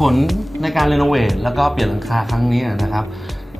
ผลในการรีโนเวทแล้วก็เปลี่ยนหลังคาครั้งนี้นะครับ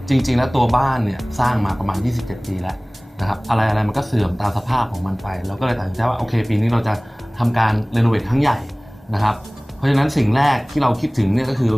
จริง ๆ แล้วตัวบ้านเนี่ยสร้างมาประมาณ 27 ปีแล้วนะครับอะไรอะไรมันก็เสื่อมตามสภาพของมันไปเราก็เลยตัดสินใจว่าโอเค ปีนี้เราจะทำการรีโนเวทครั้งใหญ่นะครับ เพราะฉะนั้นสิ่งแรกที่เราคิดถึงเนี่ยก็คือ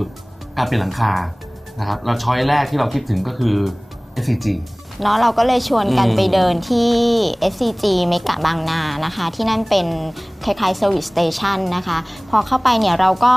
การเปลี่ยนหลังคานะครับเราช้อยแรกที่เราคิดถึงก็คือ SCG เนาะเราก็เลยชวนกันอืมไปเดินที่ SCG เมกะบางนานะคะ ที่นั่นเป็นคล้ายๆ Service Station นะคะ พอเข้าไปเนี่ยเราก็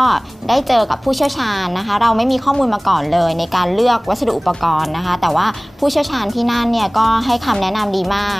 ได้เจอกับผู้เชี่ยวชาญนะคะ เราไม่มีข้อมูลมาก่อนเลยในการเลือกวัสดุอุปกรณ์นะคะ แต่ว่าผู้เชี่ยวชาญที่นั่นเนี่ยก็ให้คำแนะนำดีมาก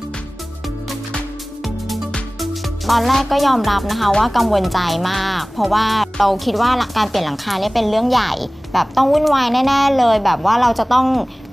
ตอนแรกก็ยอมรับนะคะว่ากังวลใจมาก เพราะว่าเราคิดว่าการเปลี่ยนหลังคาเนี่ยเป็นเรื่องใหญ่ แบบต้องวุ่นวายแน่ๆเลย แบบว่าเราจะต้อง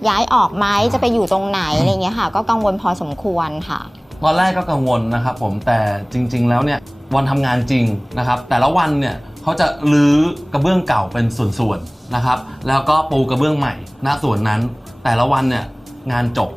ย้ายออกไหมจะไปอยู่ตรงไหนอะไรเงี้ยค่ะ ก็กังวลพอสมควรค่ะ ตอนแรกก็กังวลนะครับผมแต่จริง ๆ แล้วเนี่ยวันทำงานจริงนะครับ แต่ละวันเนี่ยเขาจะรื้อกระเบื้องเก่าเป็นส่วนๆนะครับ แล้วก็ปูกระเบื้องใหม่ณส่วนนั้น แต่ละวันเนี่ยงานจบ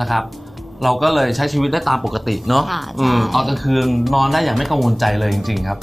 นะครับ เราก็เลยใช้ชีวิตได้ตามปกติเนาะค่ะใช่ อืมตอนกลางคืนนอนได้อย่างไม่กังวลใจเลยจริง ๆ ครับ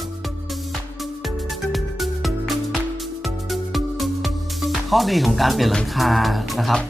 ข้อดีของการเปลี่ยนหลังคานะครับ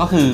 ก็คือ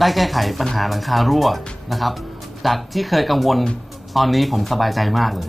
ได้แก้ไขปัญหาหลังคารั่วนะครับ จากที่เคยกังวลตอนนี้ผมสบายใจมากเลย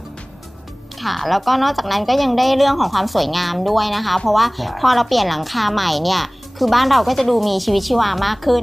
ค่ะ แล้วก็นอกจากนั้นก็ยังได้เรื่องของความสวยงามด้วยนะคะ เพราะว่าใช่ พอเราเปลี่ยนหลังคาใหม่เนี่ย คือบ้านเราก็จะดูมีชีวิตชีวามากขึ้น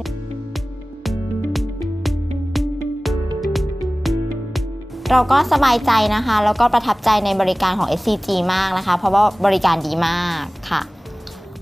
เราก็สบายใจนะคะ แล้วก็ประทับใจในบริการของ SCG มากนะคะ เพราะว่าบริการดีมากค่ะ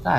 ใช่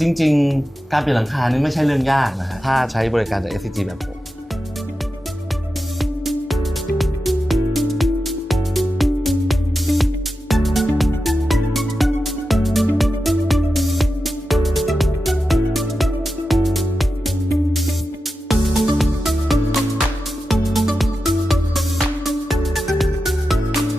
จริง ๆ การเปลี่ยนหลังคานี่ไม่ใช่เรื่องยากนะฮะถ้าใช้บริการจาก SCG แบบผม